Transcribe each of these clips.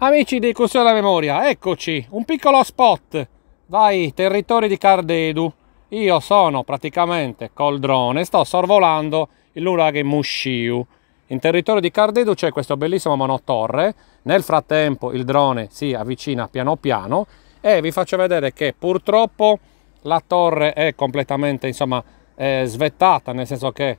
Amici di Cussio della Memoria, eccoci, un piccolo spot dai territori di Cardedu. Io sono praticamente col drone, sto sorvolando il nuraghe Mushiu. In territorio di Cardedu c'è questo bellissimo monotorre, nel frattempo il drone si avvicina piano piano e vi faccio vedere che purtroppo la torre è completamente insomma eh, svettata, nel senso che,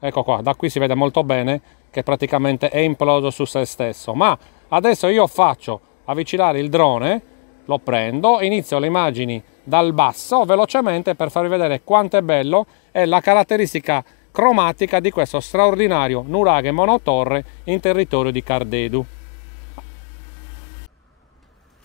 ecco qua, da qui si vede molto bene che praticamente è imploso su se stesso, ma Adesso io faccio avvicinare il drone, lo prendo, inizio le immagini dal basso velocemente per farvi vedere quanto è bello e la caratteristica cromatica di questo straordinario nuraghe monotorre in territorio di Cardedu.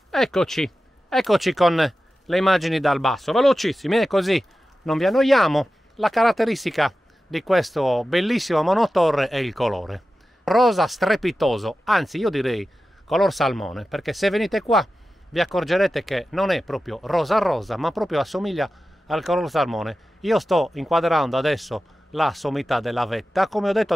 Eccoci, eccoci con le immagini dal basso, velocissimi e così non vi annoiamo. La caratteristica di questo bellissimo monotorre è il colore rosa strepitoso, anzi io direi color salmone, perché se venite qua vi accorgerete che non è proprio rosa rosa, ma proprio assomiglia al color salmone. Io sto inquadrando adesso la sommità della vetta, come ho detto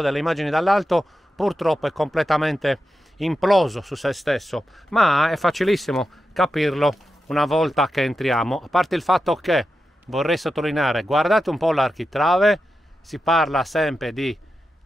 dalle immagini dall'alto, purtroppo è completamente imploso su se stesso, ma è facilissimo capirlo una volta che entriamo, a parte il fatto che vorrei sottolineare, guardate un po' l'architrave, si parla sempre di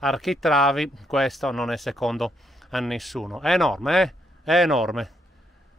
architravi, questo non è secondo a nessuno. È enorme, eh? È enorme.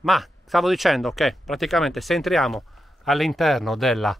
Ma stavo dicendo che praticamente se entriamo all'interno della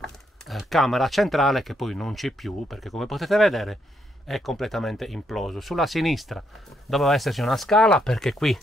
eh, camera centrale, che poi non c'è più, perché come potete vedere è completamente imploso. Sulla sinistra doveva esserci una scala, perché qui,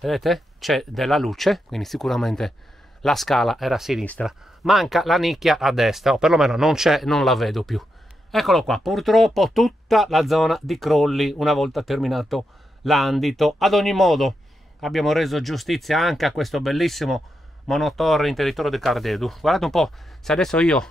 vedete, c'è della luce, quindi sicuramente la scala era a sinistra. Manca la nicchia a destra, o perlomeno non c'è, non la vedo più. Eccolo qua, purtroppo tutta la zona di crolli una volta terminato l'andito. Ad ogni modo abbiamo reso giustizia anche a questo bellissimo monotorre in territorio di Cardedu. Guardate un po', se adesso io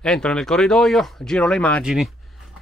entro nel corridoio, giro le immagini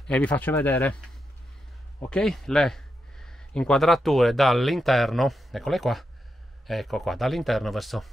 e vi faccio vedere, ok, le inquadrature dall'interno, eccole qua, ecco qua, dall'interno verso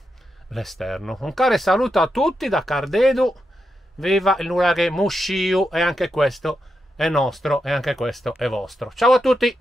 l'esterno. Un caro saluto a tutti da Cardedu Viva il nuraghe Mushiu e anche questo è nostro e anche questo è vostro. Ciao a tutti!